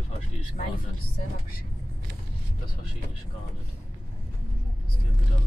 Will, verstehe ich gar Meine von nicht. selber. Das verstehe ich gar nicht. Was der wieder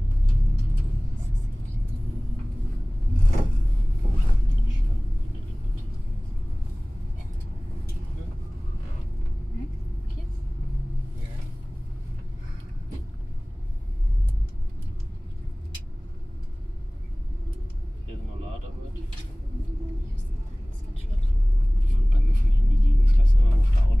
Frauen